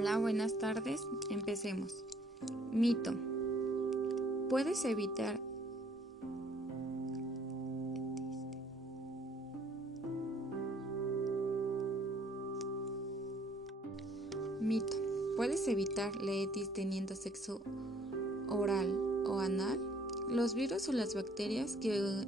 Hola, buenas tardes. Empecemos. Mito. ¿Puedes evitar Mito. ¿Puedes evitar la etis teniendo sexo oral o anal? Los virus o las bacterias que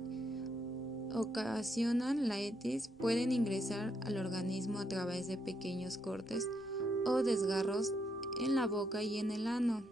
ocasionan la etis pueden ingresar al organismo a través de pequeños cortes o desgarros en la boca y en el ano,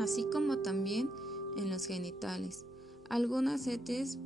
así como también en los genitales. Algunas etes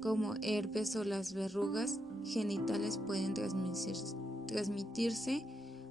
como herpes o las verrugas genitales pueden transmitirse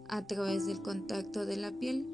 a través del contacto de la piel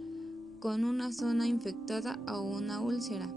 con una zona infectada o una úlcera.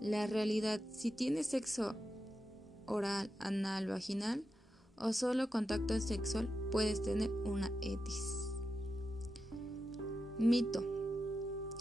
La realidad, si tienes sexo oral, anal, vaginal o solo contacto sexual, puedes tener una etis. Mito.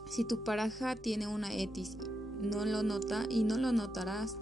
Si tu pareja tiene una etis, no lo nota y no lo notarás.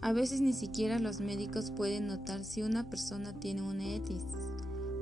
A veces ni siquiera los médicos pueden notar si una persona tiene una etis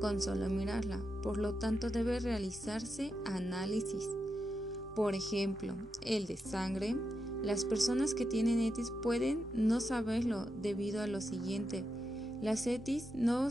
con solo mirarla. Por lo tanto, debe realizarse análisis. Por ejemplo, el de sangre. Las personas que tienen etis pueden no saberlo debido a lo siguiente. Las etis no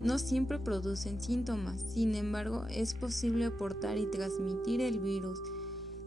no siempre producen síntomas, sin embargo es posible aportar y transmitir el virus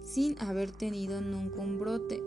sin haber tenido nunca un brote.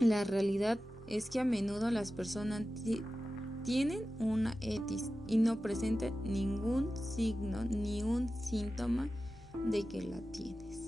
La realidad es que a menudo las personas tienen una etis y no presentan ningún signo ni un síntoma de que la tienes.